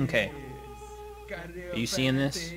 Okay. Are you seeing this?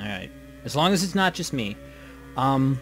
Alright. As long as it's not just me. Um,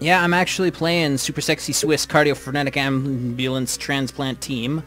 yeah, I'm actually playing Super Sexy Swiss Cardio Frenetic Ambulance Transplant Team.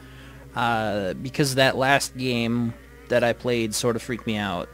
Uh, because that last game that I played sort of freaked me out.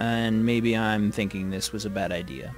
And maybe I'm thinking this was a bad idea.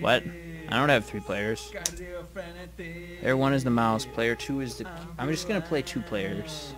What? I don't have three players. Player one is the mouse. Player two is the... I'm just gonna play two players.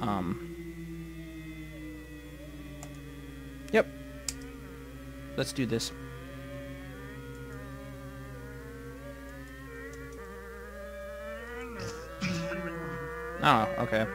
Um... Yep. Let's do this. Oh, okay.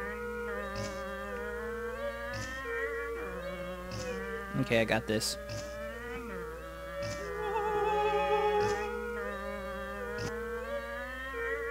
Okay, I got this.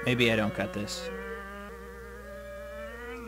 Maybe I don't got this.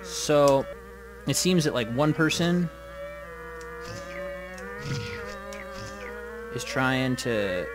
So, it seems that like one person is trying to,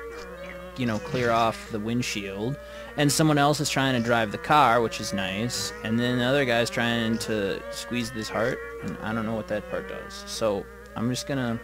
you know, clear off the windshield, and someone else is trying to drive the car, which is nice, and then the other guy's trying to squeeze this heart, and I don't know what that part does. So, I'm just gonna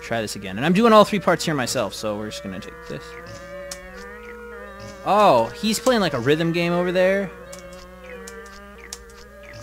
try this again. And I'm doing all three parts here myself, so we're just gonna take this. Oh, he's playing like a rhythm game over there.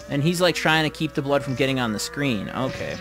And he's like trying to keep the blood from getting on the screen. Okay.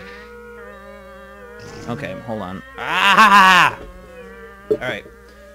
Okay, hold on. Ah! Alright.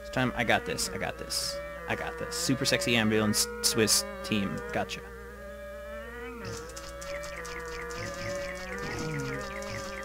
It's time. I got this. I got this. I got this. Super sexy ambulance Swiss team. Gotcha.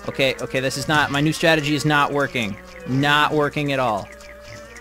Okay, okay, this is not, my new strategy is not working. Not working at all.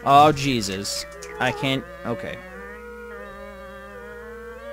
Oh, Jesus. I can't... Okay.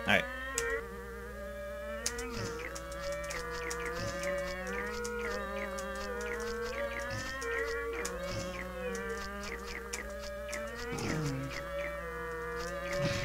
Alright.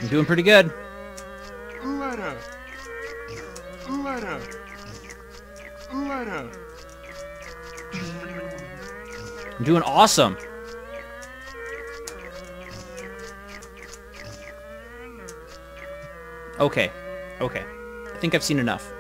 I'm doing pretty good. Letter. Letter. Letter. I'm doing awesome. Okay. Okay. I think I've seen enough.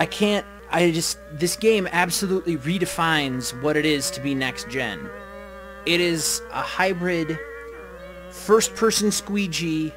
I can't... I just... This game absolutely redefines what it is to be next gen. It is a hybrid first-person squeegee,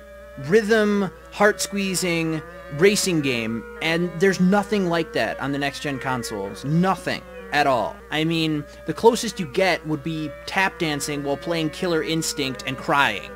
rhythm, heart-squeezing, racing game, and there's nothing like that on the next-gen consoles. Nothing at all. I mean, the closest you get would be tap dancing while playing Killer Instinct and crying.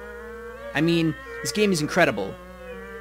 I mean, this game is incredible.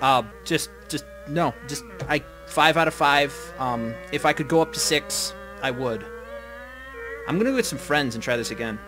Uh, just, just, no, just, I, five out of five. Um, if I could go up to six, I would. I'm gonna go get some friends and try this again.